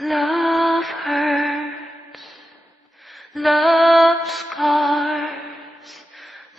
Love hurts, love scars,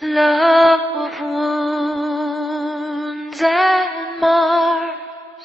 love wounds and mars.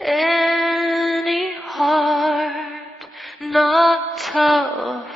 Any heart not tough,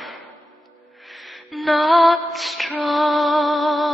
not strong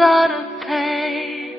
lot of pain.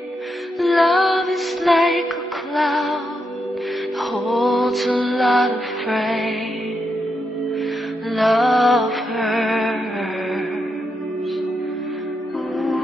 Love is like a cloud, holds a lot of rain. Love hurts. Ooh,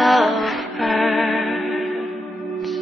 love hurts.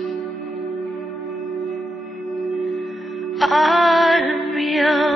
I'm young.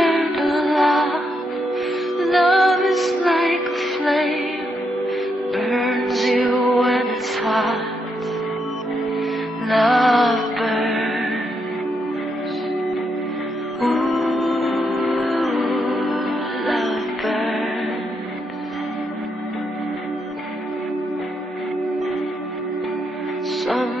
Some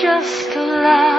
just a lie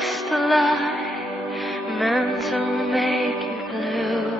just a lie meant to make you blue.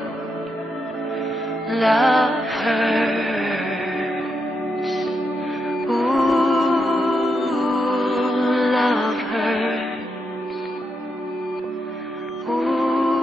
Love hurts. Ooh, love hurts. Ooh,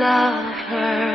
love hurts.